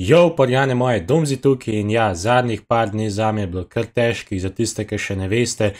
Jo, podjane moje, domzi tukaj in ja, zadnjih par dni za me je bilo kar težkih, za tiste, ki še ne veste.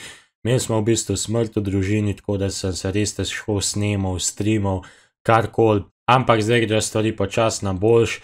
Imeli smo v bistvu smrt v družini, tako da sem se res težko snemal, streamal, karkoli, ampak zdaj gre stvari počasi na boljš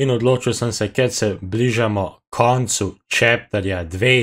in odločil sem se, ker se bližamo koncu chapterja 2,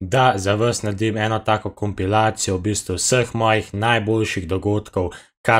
da za vas naredim eno tako kompilacijo v bistvu vseh mojih najboljših dogodkov,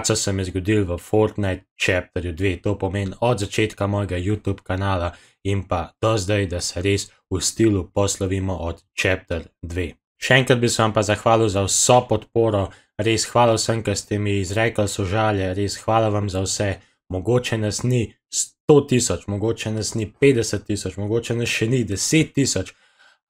so se mi zgodili v Fortnite Chapterju 2. To pomeni od začetka mojega YouTube kanala in pa do zdaj, da se res v stilu poslovimo od Chapter 2. Še enkrat bi se vam pa zahvalil za vso podporo, res hvala vsem, ki ste mi izrekli sožalje, res hvala vam za vse. Mogoče nas ni 100 tisoč, mogoče nas ni 50 tisoč, mogoče nas še ni 10 tisoč,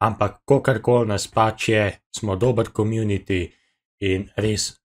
ampak kakorkoli nas pač je, smo dober community in res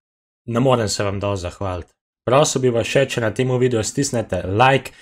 ne morem se vam dovolj zahvaliti. Prosil bi vas še, če na tem videu stisnete like,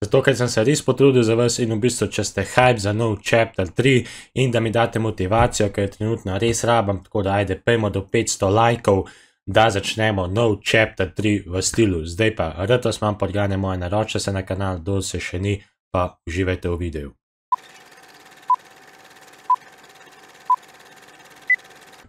zato ker sem se res potrudil za vas in v bistvu, če ste hype za nov chapter 3 in da mi date motivacijo, ker je trenutno res rabam, tako da ajde, pejmo do 500 lajkov, da začnemo nov chapter 3 v stilu. Zdaj pa, rado smo vam podgane moje naroče se na kanal, dol se še ni, pa uživajte v videu.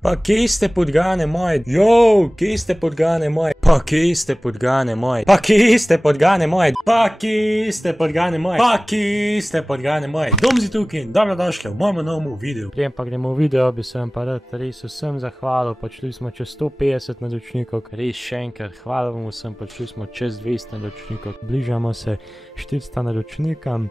Pa kje ste podgane moje? Jo, kje ste podgane moje? Pa kje ste podgane moje? Pa kje ste podgane moje? Pa kje ste podgane moje? Pa kje ste podgane moje? Domzi tukaj in dobrodošli v mojem novem videu. Prijem pa gremo v video, bi se vam pa rad res vsem zahvalil, počeli smo čez 150 naročnikov, res še enkrat hvala vam vsem, počeli smo čez 200 naročnikov, bližamo se 400 naročnikam,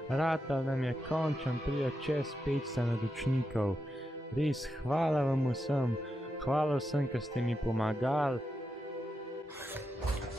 rata nam je končan prija čez 500 naročnikov. Res, hvala vam vsem, hvala vsem, ki ste mi pomagali.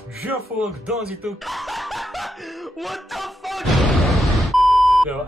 Že folk, donzi tukaj. What the fuck?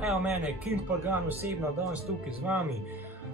Evo mene, King Pagan osebno, danes tukaj z vami.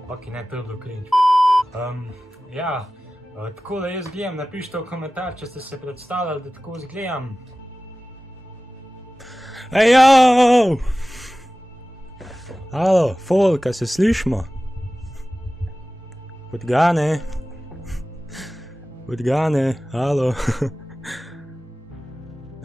Ok, ne, je bilo cringe. Um, ja, uh, tako da jaz gledam, napišite v komentar, če ste se predstavljali, da tako zgledam. Ejo! Halo, folk, a se slišmo? Podgane, podgane, halo.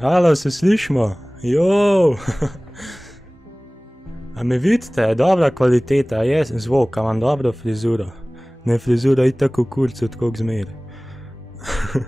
Halo, se slišmo? Jo! A me vidite, dobra kvaliteta, je zvok, imam dobro frizuro. Ne frizura je tako kurc, od kog zmeri.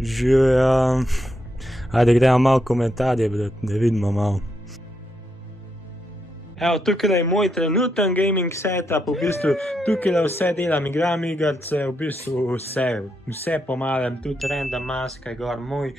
Že, ja. Ajde, gremo malo komentarje, brat, da vidimo malo. Evo, tukaj je moj trenuten gaming setup, v bistvu tukaj je vse delam, igram igrice, v bistvu vse, vse pomalem, tudi random maska, gor moj.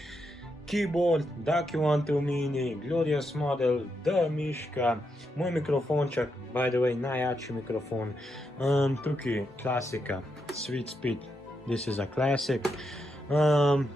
Keyboard, Ducky One to Mini, Glorious Model, The Miška, moj mikrofonček, by the way, najjačji mikrofon, um, tukaj klasika, Sweet Speed, this is a classic, um,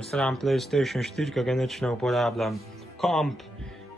sram PlayStation 4, ki ga neč ne uporabljam, komp,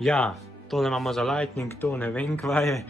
ja, tole imamo za lightning, to ne vem kva je.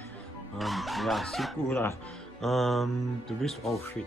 Um, ja, sigura. Um, v bistvu, oh shit.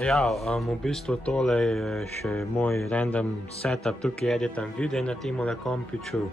Ja, um, v bistvu tole je še moj random setup, tukaj editam video na temole kompiču.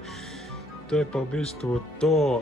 To je pa v bistvu to,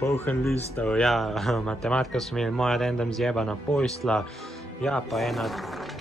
bohen listov, ja, matematika sem imel moja random zjebana pojstla. Ja, pa ena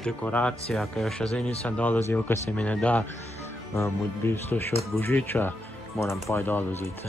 dekoracija, ki jo še zdaj nisem dolazil, ker se mi ne da, um, v bistvu še od božiča moram poj dol vzeti.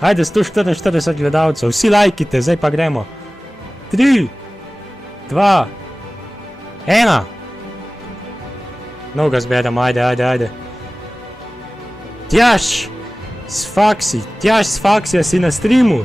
Ajde, 144 gledalcev, vsi lajkite, zdaj pa gremo. 3, 2, 1. Noga zberemo, ajde, ajde, ajde. Tjaš, s faksi, tjaš s faksi, a si na streamu.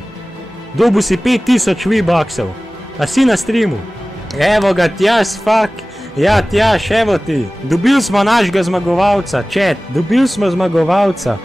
Dobu si 5000 V-boxov, a si na streamu. Evo ga, tjaš s faksi. Ja, tja, še evo ti. Dobil smo našega zmagovalca, čet, dobil smo zmagovalca.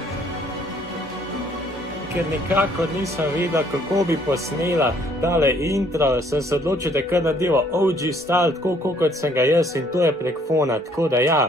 Ker nekako nisem vedel, kako bi posnela tale intro, sem se odločil, da kar nadeva OG style, tako kot sem ga jaz in to je prek fona. Tako da ja,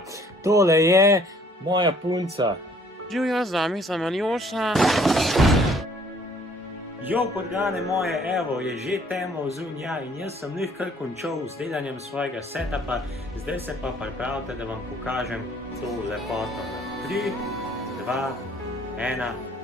tole je moja punca. Živijo z nami, sem Anjoša. Jo, podgane moje, evo, je že temo zunja in jaz sem njih kar končal z delanjem svojega setupa, zdaj se pa pripravite, da vam pokažem to lepoto. 3, 2, 1.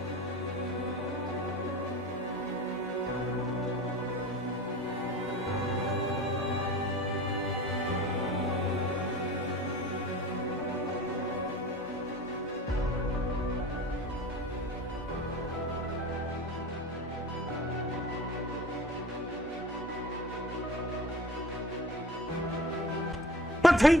Daj!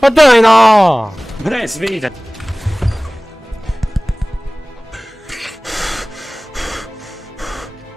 Pa daj no! Brez vede.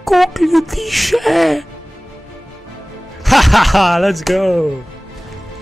Koliko ljudi? Hahaha, let's go!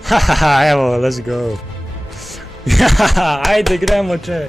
Hahaha, evo, let's go! Hahaha, ajde gremo če!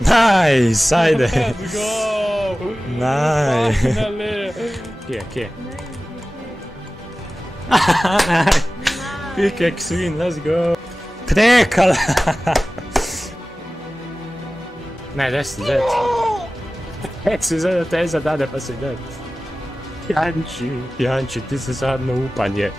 Nice, ajde! Let's go! Nice! Finale! Kje, kje? Pickaxe win, let's go! Trekal! ne, desi zet. Desi zet, teza zadane pa si dead. Janči, Janči, ti si na upanje.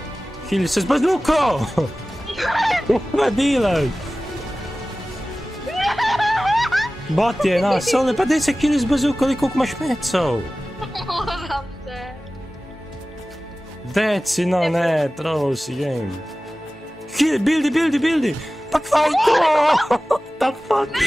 Hilj se zbaznuko! Upa Uvadilaj! Bot je nas, ali pa gdje se kili s koliko imaš mecov? Moram. Deci, no ne, troll si game. Kili, buildi, buildi, buildi! Pa kvaj to? The fuck?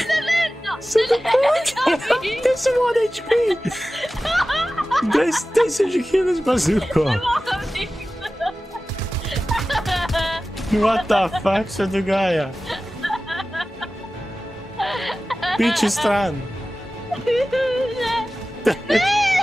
Se ne Ti si 1 HP! Daj, daj se že hili z bazuko! What the fuck se dogaja? Piči stran!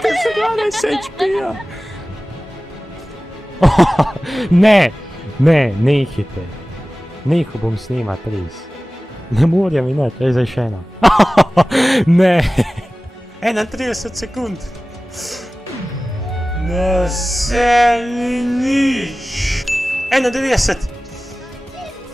Ti si 12 HP-ja! ne, ne, nehite. Nehal bom snimat res. Ne morem imeti, ej zdaj še eno. ne. 31 sekund. Na seli nič. 91.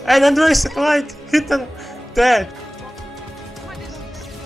21, light, hiter. Dead.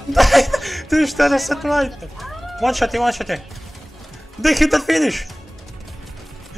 Daj, 43 light. One shot je, one shot je. Daj hiter finish.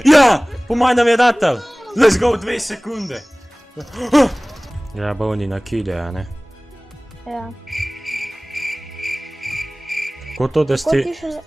Ja, po mojem je datel. Let's go, 2 sekunde. Ja, bo oni nakide, a ne? Ja. Ko to, da Kako ti ste... še...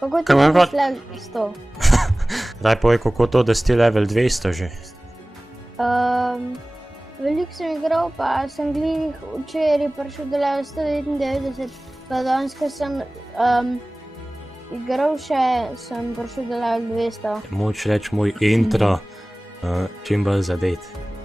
Kako ti še šle 100? Daj povej, kako to, da ste level 200 že. Um, veliko sem igral, pa sem glih včeraj prišel do level 199, pa danes, ko sem um, igral še, sem prišel do level 200. Moč reči moj intro, uh, čim bolj zadet.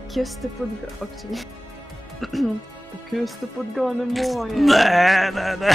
Kje ste podgane? Kje ste podgane moje? Ne, ne, ne.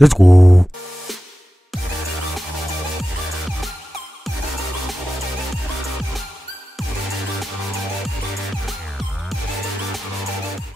Let's go.